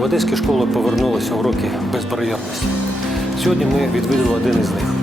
В одеські школи повернулися уроки безбар'єрності. Сьогодні ми відвідали один із них.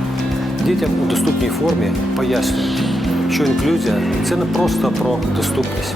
Дітям у доступній формі пояснюють, що інклюзія це не просто про доступність,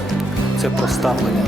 це про ставлення,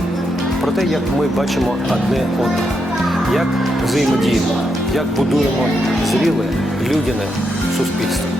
про те, як ми бачимо одне одного, як взаємодіємо, як будуємо зріле, людяне суспільство.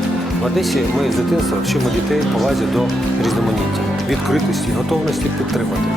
В Одесі ми з дитинства вчимо дітей повазі до різноманіття, відкритості, готовності підтримати.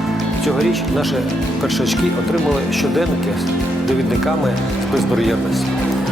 Цьогоріч наші першачки отримали щоденники з довідниками з безбар'єрності,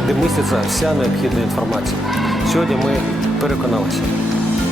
де міститься вся необхідна інформація. Сьогодні ми переконалися,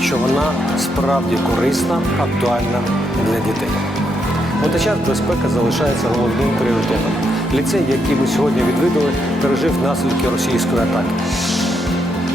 що вона справді корисна, актуальна для дітей. Водночас безпека залишається головним пріоритетом. Ліцей, який ми сьогодні відвідали, пережив наслідки російської атаки.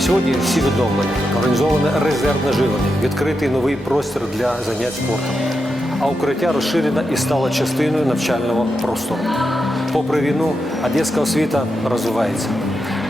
Сьогодні всі відновлені, організоване резервне живлення, відкритий новий простір для занять спортом. А укриття розширено і стало частиною навчального простору. Попри війну, одеська освіта розвивається.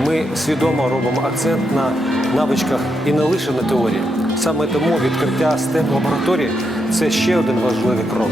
Ми свідомо робимо акцент на навичках і не лише на теорії. Саме тому відкриття stem лабораторії це ще один важливий крок.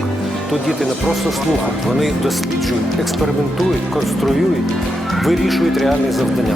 Тут діти не просто слухають, вони досліджують, експериментують, конструюють, вирішують реальні завдання.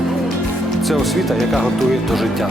Це освіта, яка готує до життя,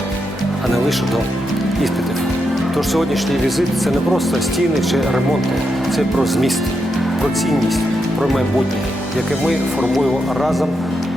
а не лише до іспитів. Тож сьогоднішній візит це не просто стіни чи ремонти, це про зміст, про цінність, про майбутнє, яке ми формуємо разом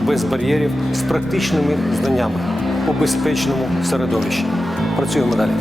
без бар'єрів з практичними знаннями у безпечному середовищі. Працюємо далі.